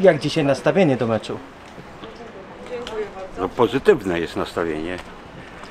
Jak dzisiaj nastawienie do meczu? No pozytywne jest nastawienie.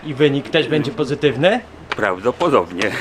I wynik też będzie pozytywny? Prawdopodobnie.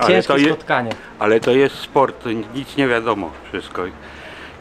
ale, Ciężkie to je, spotkanie. ale to jest sport, nic nie wiadomo. Wszystko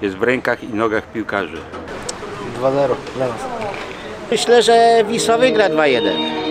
jest w rękach i nogach piłkarzy. 2-0 dla nas. Myślę, że Wisła wygra 2-1.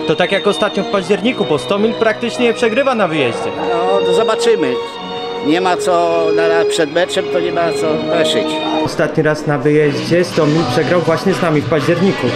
To tak jak ostatnio w październiku, bo Stomil praktycznie nie przegrywa na wyjeździe. No, to zobaczymy. Nie ma co na, przed meczem, to nie ma co peszyć. Ostatni raz na wyjeździe Stomil przegrał właśnie z nami w październiku.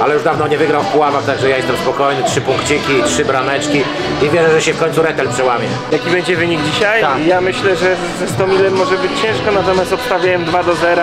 Ale już dawno nie wygrał w Puławach, także ja jestem spokojny. Trzy punkciki, trzy brameczki i wierzę, że się w końcu Retel przełamie. Jaki będzie wynik dzisiaj? Tak. Ja myślę, że ze Stomilem może być ciężko, natomiast obstawiałem 2 do 0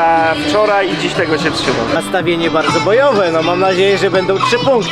wczoraj i dziś tego się trzymam. Nastawienie bardzo bojowe, no mam nadzieję, że będą trzy punkty.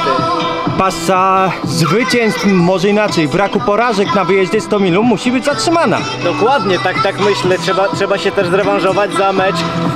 Pasa zwycięstw, może inaczej, braku porażek na wyjeździe Stomilu musi być zatrzymana. Dokładnie, tak, tak myślę. Trzeba, trzeba się też zrewanżować za mecz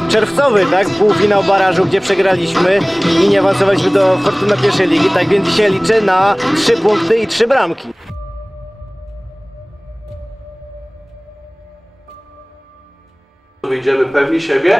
czerwcowy, tak? Półfinał barażu, gdzie przegraliśmy i nie awansowaliśmy do Fortuna pierwszej ligi. Tak więc dzisiaj liczę na trzy punkty i trzy bramki. wyjdziemy pewni siebie,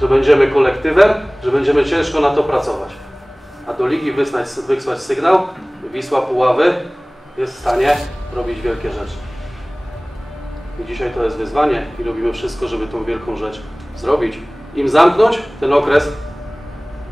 że będziemy kolektywem, że będziemy ciężko na to pracować. A do ligi wysłać, wysłać sygnał, Wisła Puławy jest w stanie robić wielkie rzeczy. I dzisiaj to jest wyzwanie i robimy wszystko, żeby tą wielką rzecz zrobić. Im zamknąć ten okres,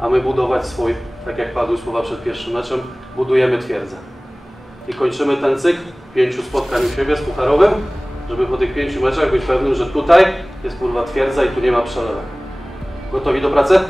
a my budować swój, tak jak padły słowa przed pierwszym meczem, budujemy twierdzę. I kończymy ten cykl pięciu spotkań u siebie z Pucharowym, żeby po tych pięciu meczach być pewnym, że tutaj jest kurwa twierdza i tu nie ma przelewek. Gotowi do pracy?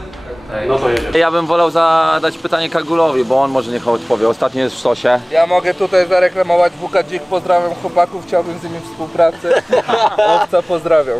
No to jedziemy. Ja bym wolał zadać pytanie Kagulowi, bo on może niech odpowie. Ostatnio jest w szosie. Ja mogę tutaj zareklamować WK Dzik, pozdrawiam chłopaków, chciałbym z nimi współpracę. Owca pozdrawiam.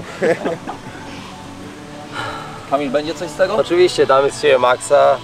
Kamil, będzie coś z tego? Oczywiście damy z siebie maksa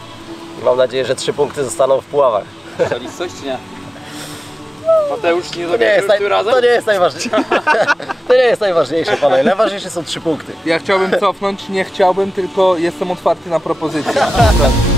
i mam nadzieję, że trzy punkty zostaną w Puławach. Strzelić coś czy nie? Mateusz nie To nie jest, naj... to nie jest najważniejsze. to nie jest najważniejsze, panowie. Najważniejsze są trzy punkty. Ja chciałbym cofnąć, nie chciałbym, tylko jestem otwarty na propozycje.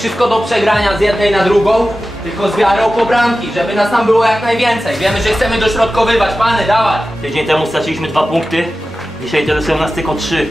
wszystko do przegrania z jednej na drugą, tylko z wiarą po bramki, żeby nas tam było jak najwięcej. Wiemy, że chcemy dośrodkowywać, pany, dawaj! Tydzień temu straciliśmy dwa punkty, dzisiaj interesują nas tylko trzy.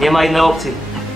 Nie ma innej opcji.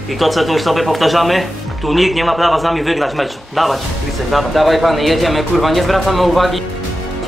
I to, co tu już sobie powtarzamy, tu nikt nie ma prawa z nami wygrać meczu. Dawać, Lisek, dawaj. Dawaj pany, jedziemy, kurwa, nie zwracamy uwagi.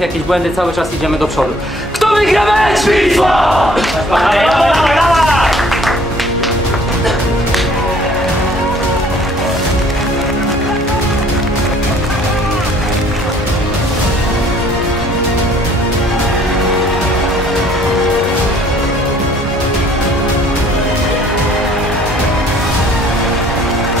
Jakieś błędy, cały czas idziemy do przodu. Kto wygra mecz? Wisła! Dawaj, dawaj, dawaj, dawaj!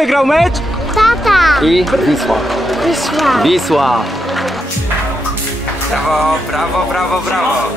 Wygrał mecz? Tata! I Wisła. Wisła! Wisła. Brawo, brawo, brawo, brawo.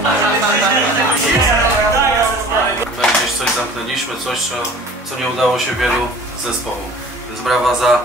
Gdzieś coś zamknęliśmy, coś co, co nie udało się wielu zespołom. Więc brawa za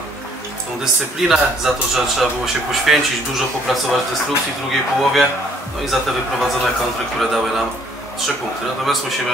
tą dyscyplinę, za to, że trzeba było się poświęcić, dużo popracować w destrukcji w drugiej połowie, no i za te wyprowadzone kontry, które dały nam trzy punkty. Natomiast musimy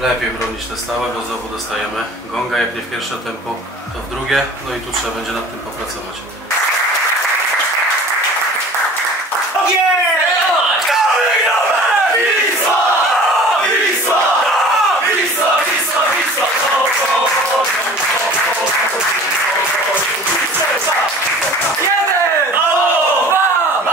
lepiej bronić te stałe, bo znowu dostajemy gonga, jak nie w pierwsze tempo, to w drugie, no i tu trzeba będzie nad tym popracować.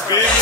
That's big.